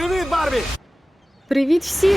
Привіт, Барбі! Привіт всім!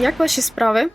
Як ваші справи?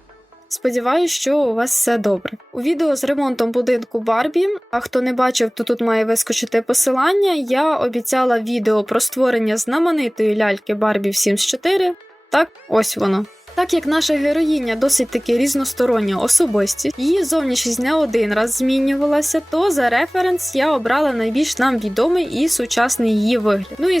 Сподіваюсь, що у вас все добре. У відео з ремонтом будинку Барбі, а хто не бачив, то тут має вискочити посилання. Я обіцяла відео про створення знаменитої ляльки Барбі в Sims 4. Так, ось воно. Так як наша героїня досить таки різностороння особистість, її зовнішність не один раз змінювалася, то за референс я обрала найбільш нам відомий і сучасний її вигляд. Ну і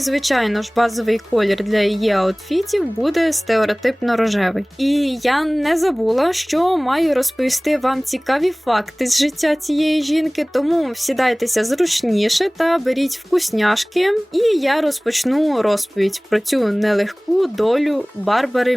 звичайно ж, базовий колір для її аутфітів буде стереотипно рожевий. І я не забула, що маю розповісти вам цікаві факти з життя цієї жінки, тому сідайтеся зручніше та беріть вкусняшки. І я розпочну розповідь про цю нелегку долю Барбари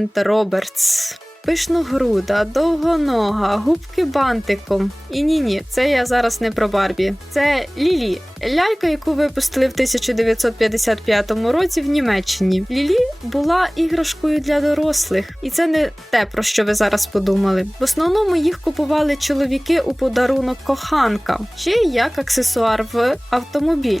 Мілісент Робертс. Пишногруда, довгонога, губки бантиком. І ні, ні, це я зараз не про Барбі. Це Лілі, лялька, яку випустили в 1955 році в Німеччині. Лілі була іграшкою для дорослих, і це не те, про що ви зараз подумали. В основному їх купували чоловіки у подарунок коханкам, ще як аксесуар в автомобіль.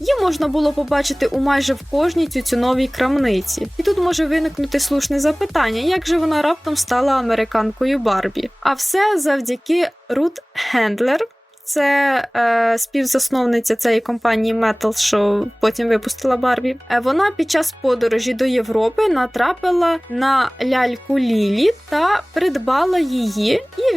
Її можна було побачити у майже в кожній тютюновій крамниці. І тут може виникнути слушне запитання, як же вона раптом стала американкою Барбі? А все завдяки Рут Хендлер. Це е, співзасновниця цієї компанії Metals, що потім випустила Барбі. Е, вона під час подорожі до Європи натрапила на ляльку Лілі та придбала її і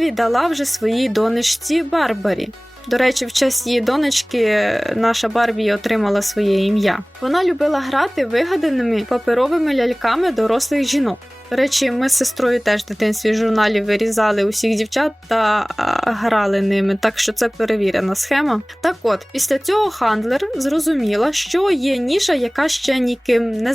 віддала вже своїй донечці Барбарі. До речі, в честь її донечки наша Барбі отримала своє ім'я. Вона любила грати вигаданими паперовими ляльками дорослих жінок. До речі, ми з сестрою теж в дитинстві в журналі вирізали усіх дівчат та а, грали ними, так що це перевірена схема. Так от, після цього Хандлер зрозуміла, що є ніша, яка ще ніким не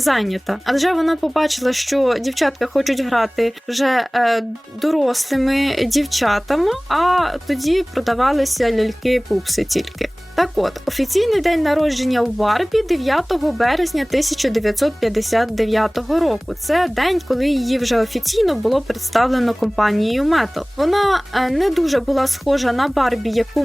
зайнята. Адже вона побачила, що дівчатка хочуть грати вже е, дорослими дівчатами, а тоді продавалися ляльки-пупси тільки. Так от, офіційний день народження у Барбі 9 березня 1959 року. Це день, коли її вже офіційно було представлено компанією Metal. Вона е, не дуже була схожа на Барбі, яку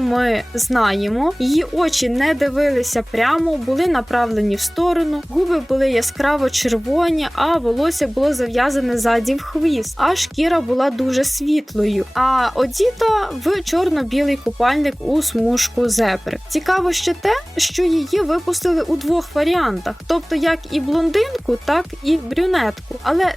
ми знаємо. Її очі не дивилися прямо, були направлені в сторону, губи були яскраво червоні, а волосся було зав'язане ззаді в хвіст, а шкіра була дуже світлою. А одіта в чорно-білий купальник у смужку зебри. Цікаво ще те, що її випустили у двох варіантах, тобто як і блондинку, так і брюнетку. Але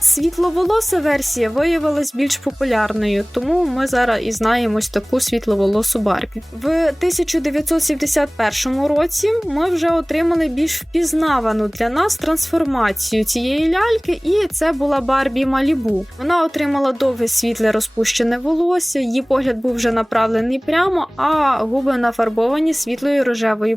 світловолоса версія виявилась більш популярною, тому ми зараз і знаємо таку світловолосу Барбі. В 1971 році ми вже отримали більш впізнавану для нас трансформацію цієї ляльки, і це була Барбі Малібу. Вона отримала довге світле розпущене волосся, її погляд був вже направлений прямо, а губи нафарбовані світлою рожевою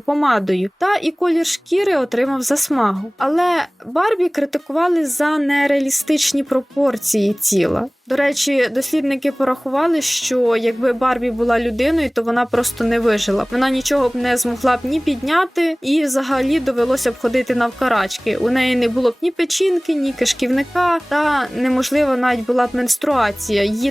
помадою. Та і колір шкіри отримав засмагу. Але Барбі критикували за нереалістичні пропорції тіла. До речі, дослідники порахували, що якби Барбі була людиною, то вона просто не вижила. Вона нічого б не змогла б ні підняти, і взагалі довелося б ходити навкарачки. У неї не було б ні печінки, ні кишківника, та неможливо навіть була б менструація. Її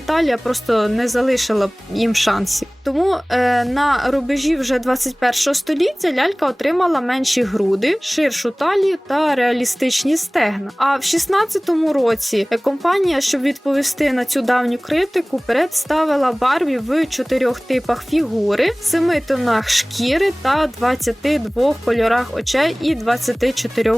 талія просто не залишила б їм шансів. Тому е, на рубежі вже 21 століття лялька отримала менші груди, ширшу талію та реалістичні стегна. А в 16-му році компанія, щоб відповісти на цю давню критику, представила Барбі в чотирьох типах фігури, семи тонах шкіри та 22 кольорах очей і 24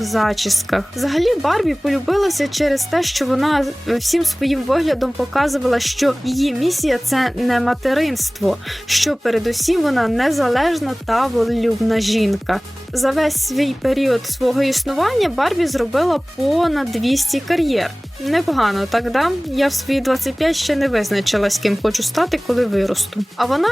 зачісках. Взагалі Барбі полюбилася через те, що вона всім своїм виглядом показувала, що її місія це не материнство, що передусім вона незалежна та волелюбна жінка. За весь свій період свого існування Барбі зробила понад 200 кар'єр. Непогано, так да? Я в свої 25 ще не визначилась, ким хочу стати, коли виросту. А вона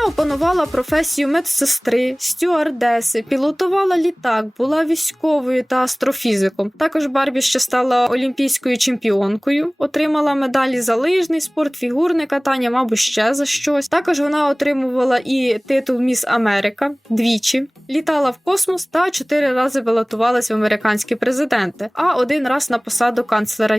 опанувала професію медсестри, стюардеси, пілотувала літак, була військовою та астрофізиком. Також Барбі ще стала олімпійською чемпіонкою, отримала медалі за лижний спорт, фігурне катання, мабуть, ще за щось. Також вона отримувала і титул Міс Америка двічі, літала в космос та чотири рази балотувалась в американські президенти, а один раз на посаду канцлера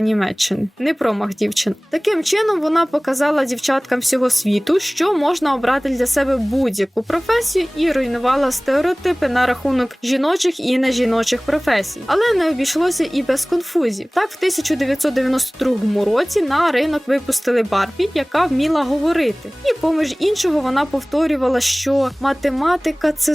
Німеччини. Дівчини, не промах дівчин. Таким чином вона показала дівчаткам всього світу, що можна обрати для себе будь-яку професію і руйнувала стереотипи на рахунок жіночих і нежіночих професій. Але не обійшлося і без конфузів. Так, в 1992 році на ринок випустили Барбі, яка вміла говорити. І поміж іншого вона повторювала, що математика це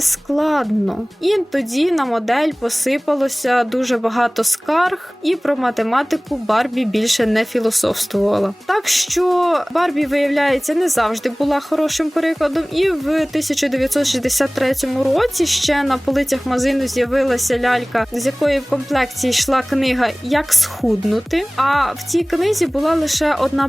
складно. І тоді на модель посипалося дуже багато скарг, і про математику Барбі більше не філософствувала. Так що Барбі, виявляється, не завжди була хорошим прикладом, і в 1963 році ще на полицях магазину з'явилася лялька, з якої в комплекті йшла книга Як схуднути. А в цій книзі була лише одна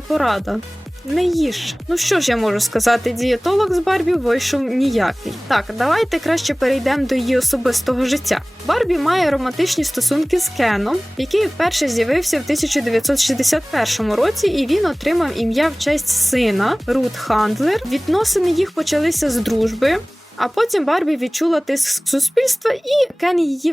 порада. Не їж. Ну що ж я можу сказати, дієтолог з Барбі вийшов ніякий. Так, давайте краще перейдемо до її особистого життя. Барбі має романтичні стосунки з Кеном, який вперше з'явився в 1961 році, і він отримав ім'я в честь сина Рут Хандлер. Відносини їх почалися з дружби. А потім Барбі відчула тиск суспільства, і Кен її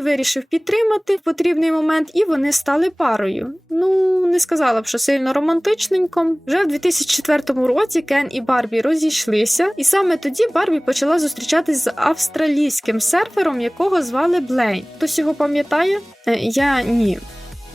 вирішив підтримати в потрібний момент, і вони стали парою. Ну не сказала б, що сильно романтичненько. Вже в 2004 році Кен і Барбі розійшлися, і саме тоді Барбі почала зустрічатись з австралійським серфером, якого звали Блейн. Хтось його пам'ятає? Е, я ні.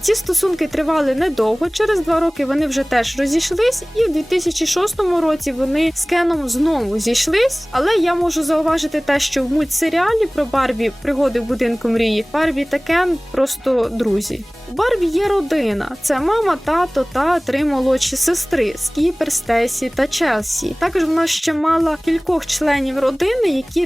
Ці стосунки тривали недовго. Через два роки вони вже теж розійшлись, і в 2006 році вони з Кеном знову зійшлись. Але я можу зауважити те, що в мультсеріалі про Барбі пригоди в будинку мрії Барбі та Кен просто друзі. У Барбі є родина: це мама, тато та три молодші сестри Скіпер, Стесі та Челсі. Також вона ще мала кількох членів родини, які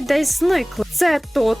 десь зникли. Це Тот,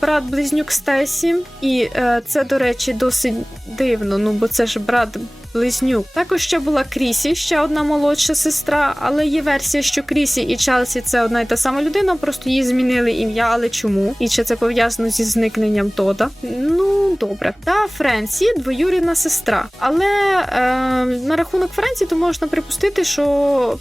брат близнюк Стесі, і е, це, до речі, досить дивно. Ну бо це ж брат. Близнюк. Також ще була Крісі, ще одна молодша сестра, але є версія, що Крісі і Челсі це одна й та сама людина, просто їй змінили ім'я, але чому? І чи це пов'язано зі зникненням Тода? Ну, добре. Та Френсі двоюрідна сестра. Але е, на рахунок Френсі, то можна припустити, що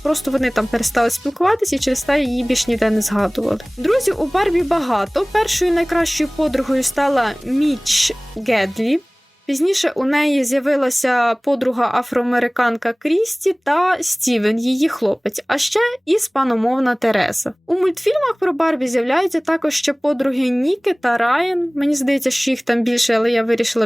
просто вони там перестали спілкуватися і через те її більш ніде не згадували. Друзів у Барбі багато. Першою найкращою подругою стала Міч Гедлі. Пізніше у неї з'явилася подруга афроамериканка Крісті та Стівен, її хлопець, а ще іспаномовна Тереса. У мультфільмах про Барбі з'являються також ще подруги Ніки та Райан. Мені здається, що їх там більше, але я вирішила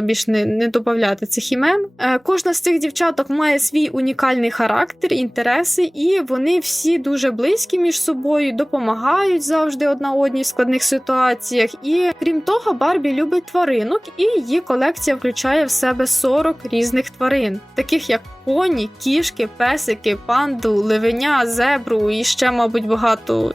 більш не, не додати цих імен. Е, кожна з цих дівчаток має свій унікальний характер, інтереси, і вони всі дуже близькі між собою, допомагають завжди одна одній в складних ситуаціях. І крім того, Барбі любить тваринок, і її колекція включає в себе 40 різних тварин, таких як коні, кішки, песики, панду, левеня, зебру і ще, мабуть, багато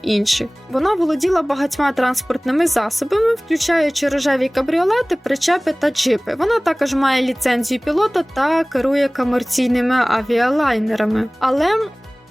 інших. Вона володіла багатьма транспортними засобами, включаючи рожеві кабріолети, причепи та джипи. Вона також має ліцензію пілота та керує комерційними авіалайнерами. Але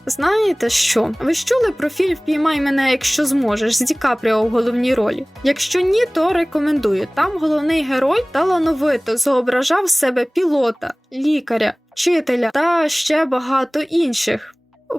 Знаєте що? Ви чули про фільм Впіймай мене, якщо зможеш з Ді Капріо в головній ролі? Якщо ні, то рекомендую. Там головний герой талановито зображав себе пілота, лікаря, вчителя та ще багато інших.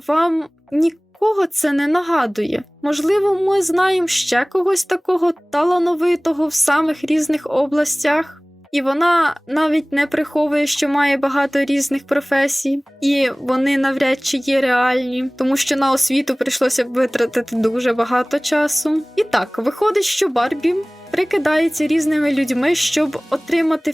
Вам нікого це не нагадує. Можливо, ми знаємо ще когось такого талановитого в самих різних областях. І вона навіть не приховує, що має багато різних професій, і вони навряд чи є реальні, тому що на освіту прийшлося витратити дуже багато часу. І так, виходить, що Барбі. Прикидається різними людьми, щоб отримати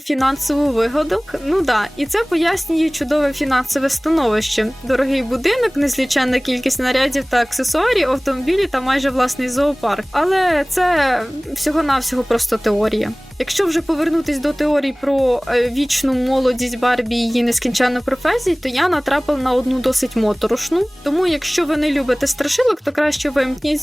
фінансову вигоду. Ну да, і це пояснює чудове фінансове становище: дорогий будинок, незліченна кількість нарядів та аксесуарів, автомобілі та майже власний зоопарк. Але це всього-навсього просто теорія. Якщо вже повернутись до теорії про е, вічну молодість Барбі і її нескінченну професію, то я натрапила на одну досить моторошну. Тому, якщо ви не любите страшилок, то краще вимкніть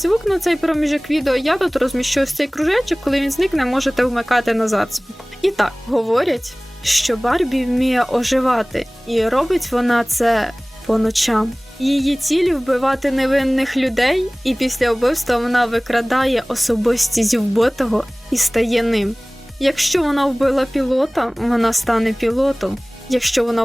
звук на цей проміжок відео. Я тут розміщу ось цей кружечок, коли він зникне, можете вмикати назад звук. І так, говорять, що Барбі вміє оживати, і робить вона це по ночам. Її ціль вбивати невинних людей, і після вбивства вона викрадає особистість вбитого і стає ним. Якщо вона вбила пілота, вона стане пілотом. Якщо вона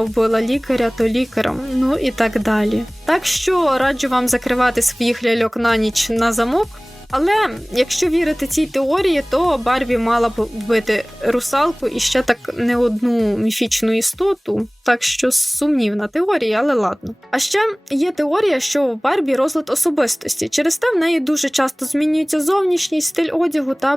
вбила лікаря, то лікарем, ну і так далі. Так що раджу вам закривати своїх ляльок на ніч на замок, Але якщо вірити цій теорії, то Барбі мала б вбити русалку і ще так не одну міфічну істоту. Так що сумнівна теорія, але ладно. А ще є теорія, що в Барбі розлад особистості. Через те в неї дуже часто змінюється зовнішній стиль одягу та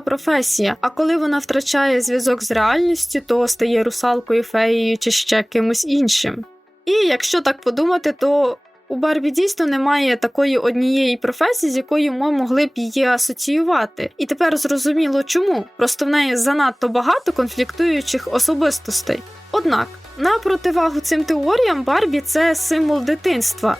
професія. А коли вона втрачає зв'язок з реальністю, то стає русалкою, феєю чи ще кимось іншим. І якщо так подумати, то у Барбі дійсно немає такої однієї професії, з якою ми могли б її асоціювати. І тепер зрозуміло чому. Просто в неї занадто багато конфліктуючих особистостей. Однак. На противагу цим теоріям Барбі це символ дитинства,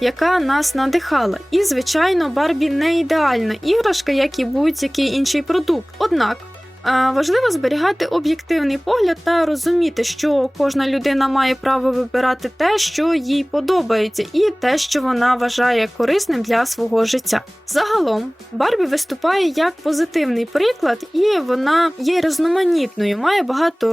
яка нас надихала. І, звичайно, Барбі не ідеальна іграшка, як і будь-який інший продукт. Однак важливо зберігати об'єктивний погляд та розуміти, що кожна людина має право вибирати те, що їй подобається, і те, що вона вважає корисним для свого життя. Загалом, Барбі виступає як позитивний приклад, і вона є різноманітною, має багато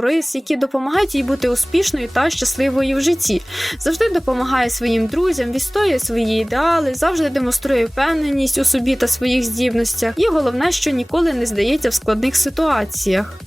рис, які допомагають їй бути успішною та щасливою в житті. Завжди допомагає своїм друзям, відстоює свої ідеали, завжди демонструє впевненість у собі та своїх здібностях. І головне, що ніколи не здається в складних ситуаціях.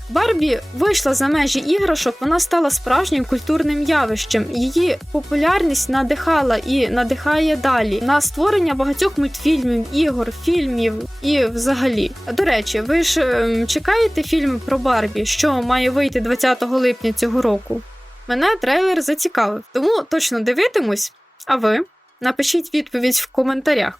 Барбі вийшла за межі іграшок, вона стала справжнім культурним явищем. Її популярність надихала і надихає далі на створення багатьох мультфільмів, ігор, фільмів і взагалі. До речі, ви ж ем, чекаєте фільм про Барбі, що має вийти 20 липня цього року? Мене трейлер зацікавив, тому точно дивитимусь. А ви? Напишіть відповідь в коментарях,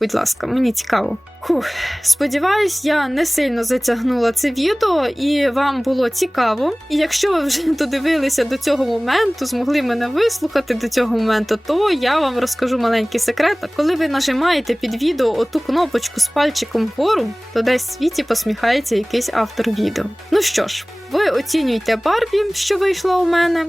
будь ласка, мені цікаво. Фух, сподіваюсь, я не сильно затягнула це відео і вам було цікаво. І якщо ви вже додивилися до цього моменту, змогли мене вислухати до цього моменту, то я вам розкажу маленький секрет. Коли ви нажимаєте під відео оту кнопочку з пальчиком вгору, то десь в світі посміхається якийсь автор відео. Ну що ж, ви оцінюйте Барбі, що вийшла у мене.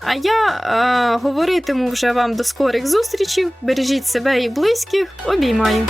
А я е, говоритиму вже вам до скорих зустрічей. Бережіть себе і близьких. Обіймаю.